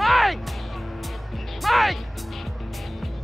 Mike! Mike!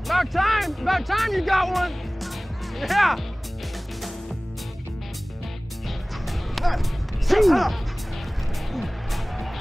About time, about time you got one. Yeah.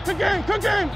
Quick game, quick game.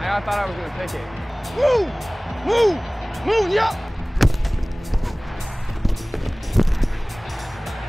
I thought I was gonna pick it. Move, move, move, yep.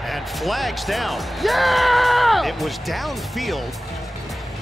And flags down. Yeah! It was downfield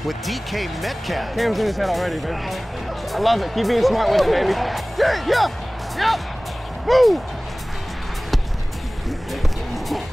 with DK Metcalf. Cam's in his head already, baby. I love it. Keep being smart with it, baby. Yeah, yeah, yeah. Move.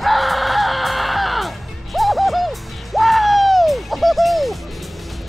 Ah! Woo! Woo-hoo-hoo!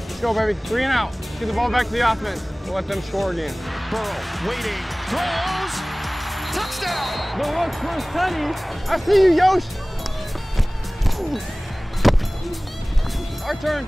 Let's go, baby. Three and out. Get the ball back to the offense. We'll let them score again. Burrow waiting, throws, touchdown. The look first tutty. I see you, Yosh. Our turn.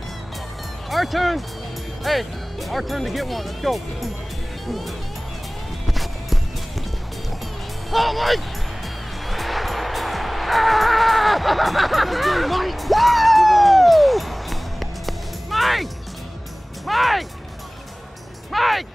Our turn. Hey, our turn to get one. Let's go. Oh, Mike! Ah! Woo! Mike! Mike! Mike!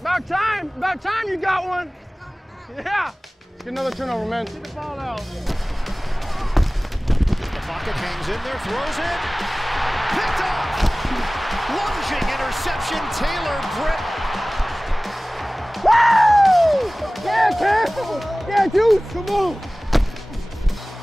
About time, about time you got one. Yeah. Let's get another turnover, man. Get the ball out. The pocket hangs in there, throws it. Interception, Taylor Britt. Woo! Yeah, Cam! Yeah, Juice, come on!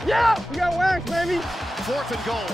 Yeah, we got wax, baby! Fourth and goal.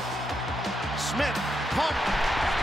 Smith, pump.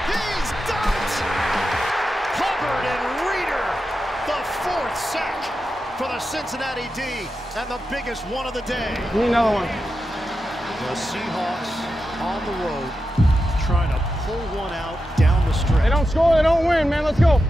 He's done it! Hubbard and Reader, the fourth sack for the Cincinnati D, and the biggest one of the day. We need another one. The Seahawks on the road, trying to pull one out the They don't score, they don't win, man. Let's go.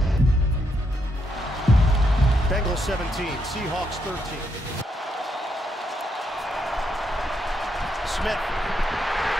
Bengals 17, Seahawks 13. Smith.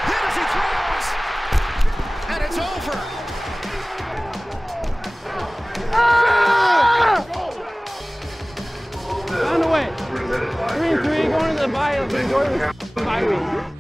Hit as he throws! And it's over! Ah! Found a way. Three and three, going to the bye. Let's enjoy the bye week.